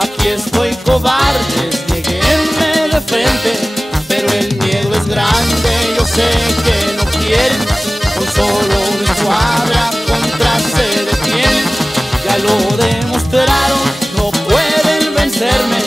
Aquí estoy cobardes, lleguenme de pero el miedo es grande, yo sé que no quieren, con solo una escuadra contra se detienen, ya lo demostraron, no pueden vencerme,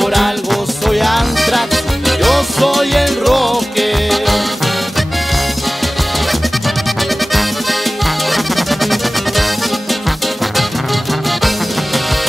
por algo soy Antrax, yo soy el rocker.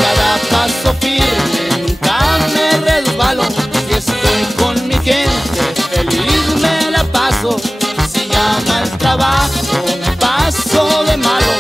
Cada paso firme, estoy con mi gente, feliz me la paso, si llama el trabajo, me paso de malo,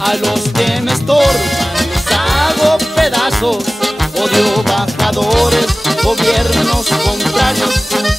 a los que me estorban les hago pedazos, odio bajadores, gobiernos contrarios,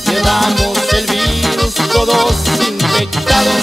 llevamos el virus todos infectados,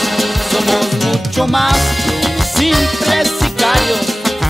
somos mucho más que simples sicarios,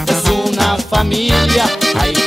es una familia, ahijados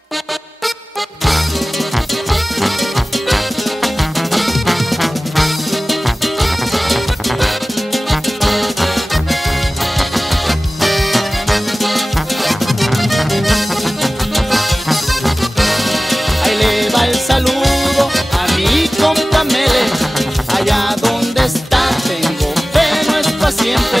siempre.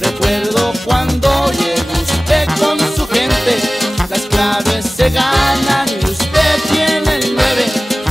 Recuerdo cuando llegó usted con su gente, las claves se ganan y usted tiene el nueve.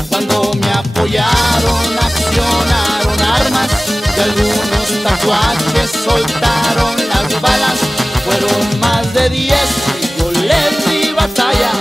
Cuando me apoyaron, accionaron armas y algunos tatuajes soltaron las balas. Fueron más de diez y yo les di batalla.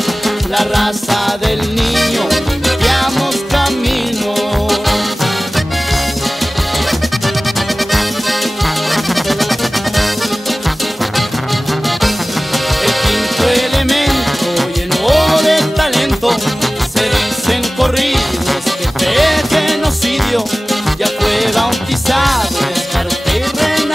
La raza del